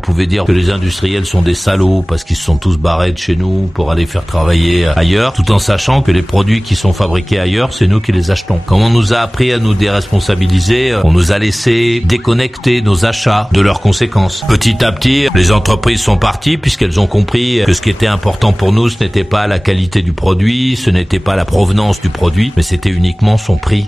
On pouvait dire que les industriels sont des salauds parce qu'ils se sont tous barrés de chez nous pour aller faire travailler ailleurs, tout en sachant que les produits qui sont fabriqués ailleurs, c'est nous qui les achetons. Comme on nous a appris à nous déresponsabiliser, on nous a laissé déconnecter nos achats de leurs conséquences. Petit à petit, les entreprises sont parties puisqu'elles ont compris que ce qui était important pour nous, ce n'était pas la qualité du produit, ce n'était pas la provenance du produit, mais c'était uniquement son prix.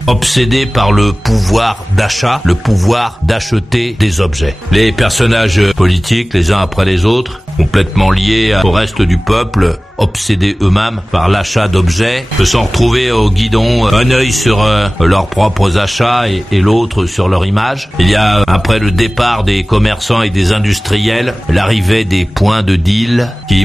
Obsédés par le pouvoir d'achat, le pouvoir d'acheter des objets. Les personnages politiques, les uns après les autres, complètement liés au reste du peuple, obsédés eux-mêmes par l'achat d'objets, se sont retrouvés au guidon, un œil sur euh, leurs propres achats et, l'autre sur leur image. Il y a, après le départ des commerçants et des industriels, l'arrivée des points de deal qui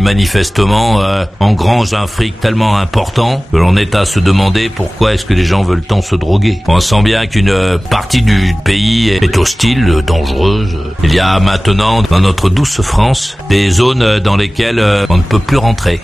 manifestement euh, engrangent un fric tellement important que l'on est à se demander pourquoi est-ce que les gens veulent tant se droguer. On sent bien qu'une euh, partie du pays est hostile, dangereuse. Il y a maintenant dans notre douce France des zones dans lesquelles on ne peut plus rentrer.